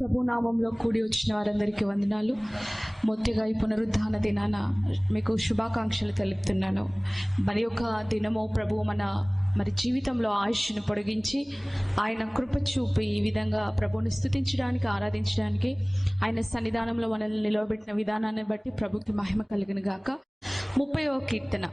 ప్రభు నామంలో కూడి వచ్చిన వారందరికీ వందనాలు. మొత్తిగా ఈ పునరుద్ధాన దినాన మీకు శుభాకాంక్షలు తెలుపుతున్నాను. మరి యొక్క దినము ప్రభు మన మరి జీవితంలో ఆయుష్ను పొడిగించి ఆయన కృప చూపి ఈ విధంగా ప్రభుని స్థుతించడానికి ఆరాధించడానికి ఆయన సన్నిధానంలో మనల్ని నిలవబెట్టిన విధానాన్ని బట్టి ప్రభుకి మహిమ కలిగిన గాక. ముప్పయో కీర్తన.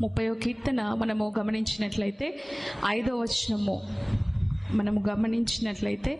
ముప్పయో కీర్తన మనము గమనించినట్లయితే ఐదో వచనము మనము గమనించినట్లయితే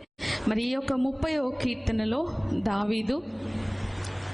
మరి ఈ యొక్క ముప్పయో కీర్తనలో దావీదు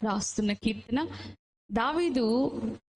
రాస్తున్న కీర్తన. దావీదు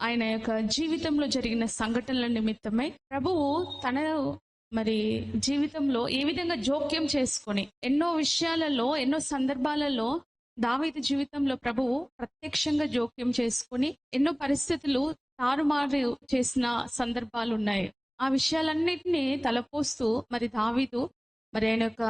ఆయన యొక్క జీవితంలో జరిగిన సంఘటనల నిమిత్తమై ప్రభువు తన మరి జీవితంలో ఏ విధంగా జోక్యం చేసుకొని ఎన్నో విషయాలలో ఎన్నో సందర్భాలలో దావీదు జీవితంలో ప్రభువు ప్రత్యక్షంగా జోక్యం చేసుకొని ఎన్నో పరిస్థితులు తారుమారు చేసిన సందర్భాలు ఉన్నాయి ఆ విషయాలన్నిటినీ తలపోస్తూ మరి దావీదు మరి ఆయన యొక్క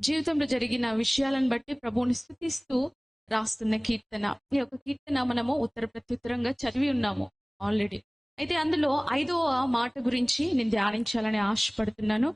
జీవితంలో జరిగిన విషయాలను బట్టి ప్రభువుని స్థుతిస్తూ రాస్తున్న కీర్తన. ఈ యొక్క కీర్తన మనము ఉత్తర ప్రత్యుత్తరంగా చదివి ఉన్నాము ఆల్రెడీ అయితే అందులో ఐదవ మాట గురించి నేను ధ్యానించాలని ఆశపడుతున్నాను.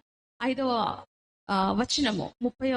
ఐదవ వచనము ముప్పై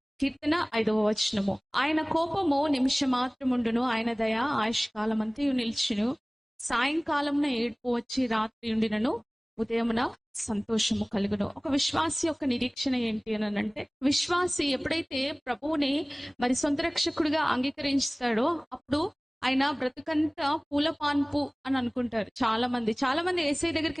కీర్తన ఐదవ వచనము. ఆయన కోపము నిమిషం మాత్రముండును ఆయన దయ ఆయుష్కాలం అంతయు నిలిచిను. సాయంకాలమున ఏడుపు వచ్చి రాత్రి ఉండినను. ఉదయమున సంతోషము కలుగును. ఒక విశ్వాసి యొక్క నిరీక్షణ ఏంటి అని అంటే విశ్వాసి ఎప్పుడైతే ప్రభువుని మరి సొంత రక్షకుడిగా అంగీకరిస్తాడో అప్పుడు ఆయన బ్రతుకంతా పూల పాన్పు అని అనుకుంటారు చాలా మంది చాలా మంది ఏసై దగ్గరికి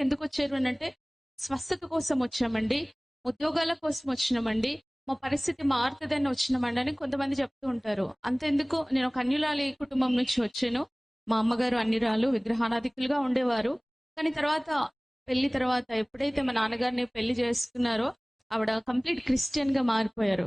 ఎందుకు వచ్చారు అని అంటే స్వస్థత కోసం వచ్చామండి ఉద్యోగాల కోసం వచ్చినామండి మా పరిస్థితి మారుతుందని వచ్చినామండి అని కొంతమంది చెప్తూ ఉంటారు. అంతెందుకు? నేను ఒక అన్యులాలి కుటుంబం నుంచి వచ్చాను. మా అమ్మగారు అన్యురాలు విగ్రహానాధికులుగా ఉండేవారు. కానీ తర్వాత పెళ్ళి తర్వాత ఎప్పుడైతే మా నాన్నగారిని పెళ్ళి చేసుకున్నారో ఆవిడ కంప్లీట్ క్రిస్టియన్గా మారిపోయారు.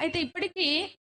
అయితే ఇప్పటికీ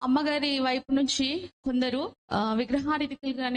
అమ్మగారి వైపు నుంచి కొందరు ఆ,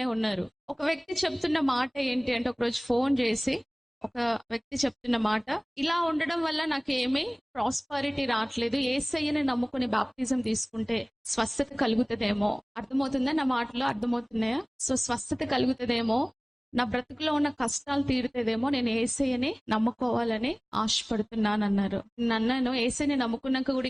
ఉన్నారు. ఒక వ్యక్తి చెప్తున్న మాట ఏంటి అంటే ఒకరోజు ఫోన్ చేసి ఒక వ్యక్తి చెప్తున్న మాట ఇలా ఉండడం వల్ల నాకు ఏమీ ప్రాస్పారిటీ రావట్లేదు. ఏసయ్యని నమ్ముకుని బాప్తిజం తీసుకుంటే స్వస్థత కలుగుతుందేమో? అర్థమవుతుందా నా మాటలో? అర్థమవుతున్నాయా? సో స్వస్థత కలుగుతుందేమో? నా బ్రతుకులో ఉన్న కష్టాలు తీరుతుందేమో నేను ఏసయ్యని నమ్ముకోవాలని ఆశపడుతున్నాను అన్నారు నన్నను ఏసైని నమ్ముకున్నాక కూడా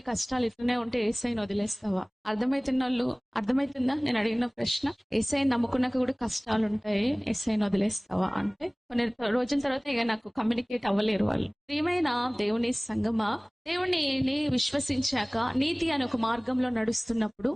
కష్టాలు ఇట్లనే ఉంటే ఏసైని వదిలేస్తావా? అర్థమవుతున్న వాళ్ళు అర్థమవుతుందా నేను అడిగిన ప్రశ్న. ఏసైని నమ్ముకున్నాక కూడా కష్టాలు ఉంటాయి ఏసైని వదిలేస్తావా అంటే కొన్ని రోజుల తర్వాత ఇక నాకు కమ్యూనికేట్ అవ్వలేరు వాళ్ళు. ప్రియమైన దేవుని సంగమా దేవుణ్ణి విశ్వసించాక నీతి అనే ఒక మార్గంలో నడుస్తున్నప్పుడు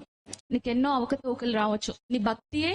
నీకెన్నో అవకతవకలు రావచ్చు. నీ భక్తియే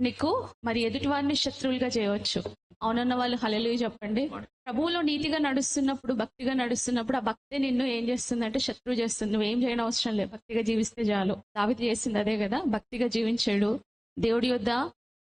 నీకు మరి ఎదుటి వారిని శత్రువులుగా చేయవచ్చు. అవునన్న వాళ్ళు హలలు చెప్పండి. ప్రభువులో నీతిగా నడుస్తున్నప్పుడు భక్తిగా నడుస్తున్నప్పుడు ఆ భక్తే నిన్ను ఏం చేస్తుందంటే శత్రువు చేస్తుంది. నువ్వేం చేయడం అవసరం లేదు. భక్తిగా జీవిస్తే చాలు. దావితి చేసింది అదే కదా? భక్తిగా జీవించాడు. దేవుడి యొద్ద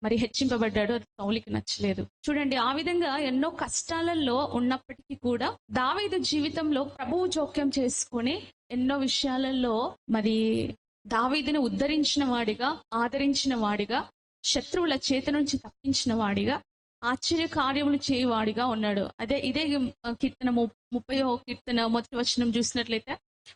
మరి హెచ్చింపబడ్డాడు. అది సౌలికి నచ్చలేదు. చూడండి ఆ విధంగా ఎన్నో కష్టాలలో ఉన్నప్పటికీ కూడా దావేదు జీవితంలో ప్రభువు జోక్యం చేసుకుని ఎన్నో విషయాలలో మరి దావీదుని ఉద్ధరించిన వాడిగా ఆదరించిన వాడిగా శత్రువుల చేత నుంచి తప్పించిన వాడిగా ఆశ్చర్య కార్యములు చేయవాడిగా ఉన్నాడు. అదే ఇదే కీర్తన ము- కీర్తన మొదటి వచనం చూసినట్లయితే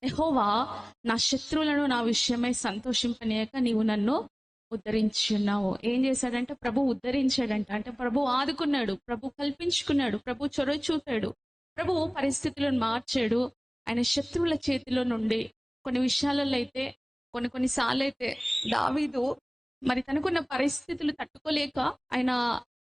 ఎహోవా నా శత్రువులను నా విషయమై సంతోషింపనీయక నీవు నన్ను ఉద్ధరించున్నావు ఏం చేశాడంటే ప్రభు ఉద్ధరించాడంట. అంటే ప్రభు ఆదుకున్నాడు ప్రభు కల్పించుకున్నాడు ప్రభు చొరవ చూపాడు ప్రభు పరిస్థితులను మార్చాడు. ఆయన శత్రువుల చేతిలో నుండి కొన్ని విషయాలలో అయితే కొన్ని కొన్నిసార్లు అయితే దావీదు మరి తనకున్న పరిస్థితులు తట్టుకోలేక ఆయన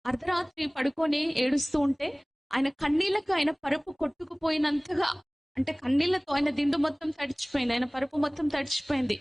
అర్ధరాత్రి పడుకొని ఏడుస్తూ ఉంటే ఆయన కన్నీళ్ళకు ఆయన పరుపు కొట్టుకుపోయినంతగా అంటే కన్నీళ్ళతో ఆయన దిండు మొత్తం తడిచిపోయింది ఆయన పరుపు మొత్తం తడిచిపోయింది.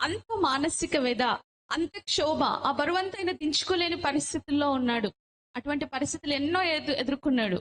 అంత మానసిక వేద అంత క్షోభ ఆ బరువంతా ఆయన దించుకోలేని పరిస్థితుల్లో ఉన్నాడు. అటువంటి పరిస్థితులు ఎన్నో ఎదు ఎదుర్కొన్నాడు.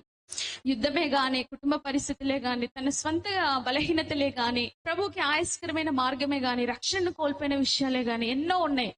యుద్ధమే గాని కుటుంబ పరిస్థితులే గాని తన స్వంత బలహీనతలే గాని ప్రభుకి ఆయస్కరమైన మార్గమే గాని రక్షణను కోల్పోయిన విషయాలే గాని ఎన్నో ఉన్నాయి.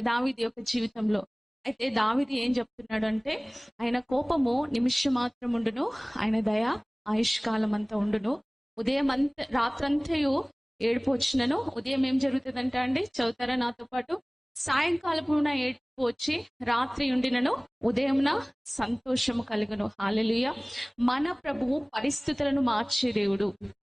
దావీది యొక్క జీవితంలో. అయితే దావీది ఏం చెప్తున్నాడు అంటే ఆయన కోపము నిమిషం మాత్రం ఉండును ఆయన దయ ఆయుష్కాలం అంతా ఉండును. ఉదయం అంత రాత్రంతయు ఏడుపు వచ్చినను. ఉదయం ఏం జరుగుతుందంట అండి చదువుతారా నాతో పాటు సాయంకాలపున ఏడుపు వచ్చి రాత్రి ఉండినను. ఉదయంన సంతోషము కలుగును. హాలెలుయ. మన ప్రభువు పరిస్థితులను మార్చే దేవుడు.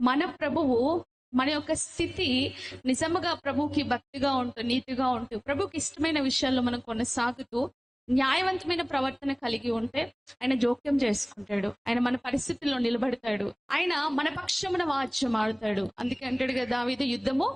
మన ప్రభువు మన యొక్క స్థితి నిజముగా ప్రభుకి భక్తిగా ఉంటూ నీతిగా ఉంటూ ప్రభుకి ఇష్టమైన విషయాల్లో మనం కొనసాగుతూ న్యాయవంతమైన ప్రవర్తన కలిగి ఉంటే ఆయన జోక్యం చేసుకుంటాడు. ఆయన మన పరిస్థితుల్లో నిలబడతాడు. ఆయన మన పక్షమున వాచ్యం ఆడతాడు. అందుకే అంటాడు కదా దావీదు యుద్ధము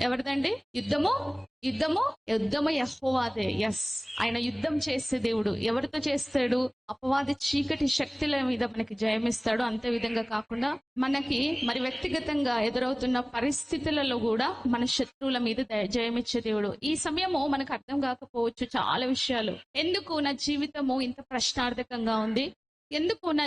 ఎవరిదండి? యుద్ధము యుద్ధము యుద్ధము యహోవాదే. ఎస్ ఆయన యుద్ధం చేసే దేవుడు. ఎవరితో చేస్తాడు? అపవాది చీకటి శక్తుల మీద మనకి జయమిస్తాడు. అంతే విధంగా కాకుండా మనకి మరి వ్యక్తిగతంగా ఎదురవుతున్న పరిస్థితులలో కూడా మన శత్రువుల మీద దయ- జయమిచ్చే దేవుడు. ఈ సమయము మనకు అర్థం కాకపోవచ్చు చాలా విషయాలు. ఎందుకు నా జీవితము ఇంత ప్రశ్నార్థకంగా ఉంది? ఎందుకు నా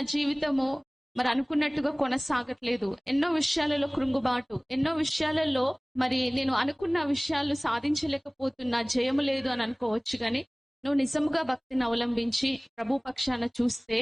జీవితము మరి అనుకున్నట్టుగా కొనసాగట్లేదు. ఎన్నో విషయాలలో కృంగుబాటు ఎన్నో విషయాలలో మరి నేను అనుకున్న విషయాలు సాధించలేకపోతున్నా జయము లేదు అని అనుకోవచ్చు కానీ నువ్వు నిజముగా భక్తిని అవలంబించి ప్రభు పక్షాన చూస్తే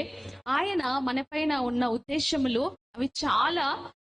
ఆయన మనపైన ఉన్న ఉద్దేశములు అవి చాలా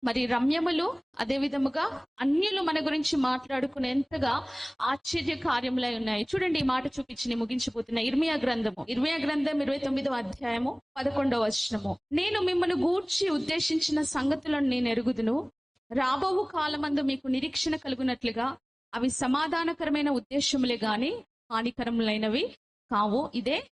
మరి రమ్యములు అదే విధముగా అన్యులు మన గురించి మాట్లాడుకునేంతగా ఆశ్చర్య కార్యములై ఉన్నాయి. చూడండి ఈ మాట చూపించి నేను ముగించిపోతున్నా ఇర్మియా గ్రంథము. ఇర్మియా గ్రంథం ఇరవై తొమ్మిదవ అధ్యాయము పదకొండవ వచనము. నేను మిమ్మల్ని గూర్చి ఉద్దేశించిన సంగతులను నేను ఎరుగుదును. రాబోవు కాలమందు మీకు నిరీక్షణ కలుగునట్లుగా అవి సమాధానకరమైన ఉద్దేశములే గాని హానికరములైనవి కావు. ఇదే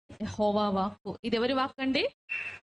ఎహోవా వాక్కు. ఇది ఎవరి వాక్కు అండి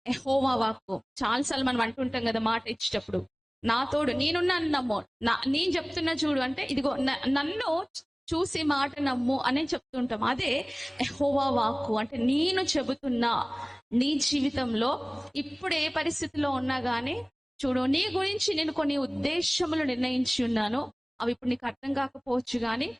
ఎహోవా వాక్కు. చాలాసార్లు మనం అంటుంటాం కదా మాట ఇచ్చేటప్పుడు. నా తోడు నేనున్నాను నమ్ము. నా నేను చెప్తున్నా చూడు అంటే ఇదిగో న- నన్ను చూసి మాట నమ్ము అనే చెప్తుంటాం. అదే ఎహోవా వాక్కు. అంటే నేను చెబుతున్నా నీ జీవితంలో ఇప్పుడు ఏ పరిస్థితిలో ఉన్నా గానీ చూడు నీ గురించి నేను కొన్ని ఉద్దేశములు నిర్ణయించి ఉన్నాను. అవి ఇప్పుడు నీకు అర్థం కాకపోవచ్చు కానీ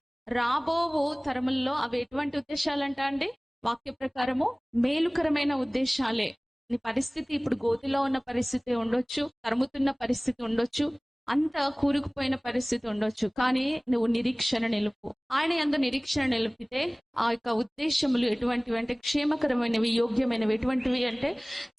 రాబోవు తరముల్లో అవి ఎటువంటి ఉద్దేశాలంట అండి? వాక్య ప్రకారము మేలుకరమైన ఉద్దేశాలే. నీ పరిస్థితి ఇప్పుడు గోతిలో ఉన్న పరిస్థితి ఉండొచ్చు తరుముతున్న పరిస్థితి ఉండొచ్చు అంత కూరుకుపోయిన పరిస్థితి ఉండొచ్చు. కానీ నువ్వు నిరీక్షణ నిలుపు. ఆయన ఎందు నిరీక్షణ నిలిపితే ఆ యొక్క ఉద్దేశములు ఎటువంటివి అంటే క్షేమకరమైనవి యోగ్యమైనవి ఎటువంటివి అంటే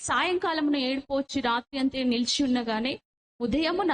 సాయంకాలమున ఏడిపోవచ్చు రాత్రి అంతే నిలిచి ఉన్న కానీ ఉదయమున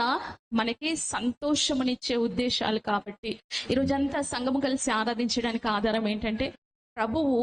మనకి సంతోషమునిచ్చే ఉద్దేశాలు కాబట్టి ఈరోజంతా సంఘము కలిసి ఆరాధించడానికి ఆధారం ఏంటంటే ప్రభువు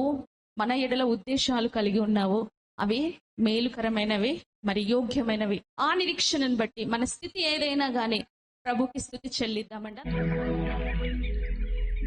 మన ఎడల ఉద్దేశాలు కలిగి ఉన్నావు. అవి మేలుకరమైనవి మరి యోగ్యమైనవి. ఆ నిరీక్షణను బట్టి మన స్థితి ఏదైనా గానీ ప్రభుకి స్థుతి చెల్లిద్దామంట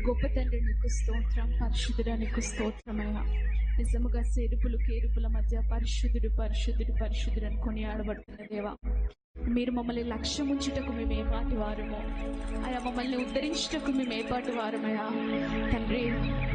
గొప్ప తండ్రి నీకు స్తోత్రం. పరిశుద్ధుడ నీకు స్తోత్రమైన. నిజముగా సేరుపులు కేరుపుల మధ్య పరిశుద్ధుడు పరిశుద్ధుడు పరిశుద్ధుడు అని కొనియాడబడుతున్న దేవా. మీరు మమ్మల్ని లక్ష్యం ఉంచుటకు మేము ఏపాటి వారము. వారమో అయా మమ్మల్ని ఉద్ధరించుటకు మేము ఏపాటి పాటి వారమయా. తండ్రి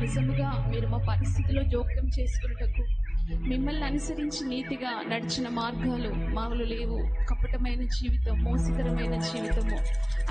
నిజముగా మీరు మా పరిస్థితిలో జోక్యం చేసుకున్నటకు మిమ్మల్ని అనుసరించి నీతిగా నడిచిన మార్గాలు మామూలు లేవు. కపటమైన జీవితం మోసకరమైన జీవితము.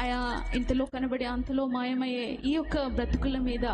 ఆయా ఇంతలో కనబడే అంతలో మాయమయ్యే ఈ యొక్క బ్రతుకుల మీద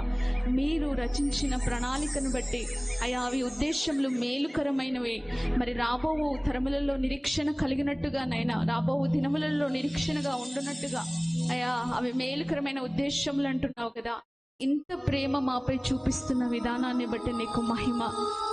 మీరు రచించిన ప్రణాళికను బట్టి అయా అవి ఉద్దేశంలో మేలుకరమైనవి. మరి రాబోవు తరములలో నిరీక్షణ కలిగినట్టుగా నైనా రాబోవు దినములలో నిరీక్షణగా ఉండునట్టుగా అయా అవి మేలుకరమైన ఉద్దేశములు అంటున్నావు కదా. ఇంత ప్రేమ మాపై చూపిస్తున్న విధానాన్ని బట్టి నీకు మహిమ.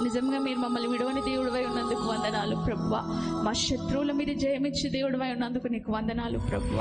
నిజంగా మీరు మమ్మల్ని విడవని దేవుడివై ఉన్నందుకు వందనాలు ప్రభువ. మా శత్రువుల మీద జయమిచ్చి దేవుడివై ఉన్నందుకు నీకు వందనాలు ప్రభువ.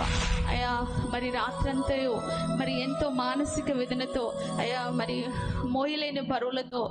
అయా మరి రాత్రంతయో మరి ఎంతో మానసిక వేదనతో అయా మరి మోయలేని బరువులతో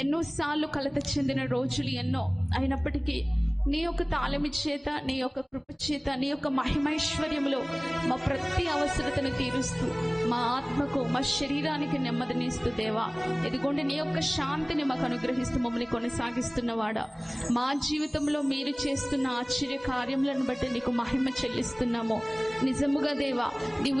ఎన్నోసార్లు కలత చెందిన రోజులు ఎన్నో అయినప్పటికీ నీ యొక్క తాళమి చేత నీ యొక్క కృప చేత నీ యొక్క మహిమైశ్వర్యంలో మా ప్రతి అవసరతను తీరుస్తూ మా ఆత్మకు మా శరీరానికి నెమ్మదినిస్తూ దేవా. ఇదిగోండి నీ యొక్క శాంతిని మాకు అనుగ్రహిస్తూ మమ్మల్ని కొనసాగిస్తున్నవాడా. మా జీవితంలో మీరు చేస్తున్న ఆశ్చర్య కార్యములను బట్టి నీకు మహిమ చెల్లిస్తున్నాము. నిజముగా దేవా నీవు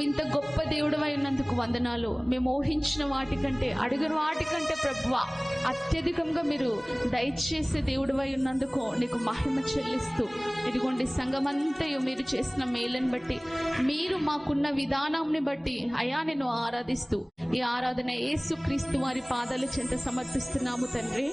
ఇంత గొప్ప దేవుడు ఉన్నందుకు వందనాలు. మేము ఊహించిన వాటికంటే అడుగున వాటికంటే ప్రభువ అత్యధికంగా మీరు దయచేసే దేవుడు ఉన్నందుకు నీకు మహిమ చెల్లిస్తూ ఇదిగోండి సంఘమంతయు మీరు చేసిన మేలను బట్టి మీరు మాకున్న విధానాన్ని బట్టి అయా నేను ఆరాధిస్తూ ఈ ఆరాధన ఏసుక్రీస్తు వారి పాదాల చెంత సమర్పిస్తున్నాము తండ్రి.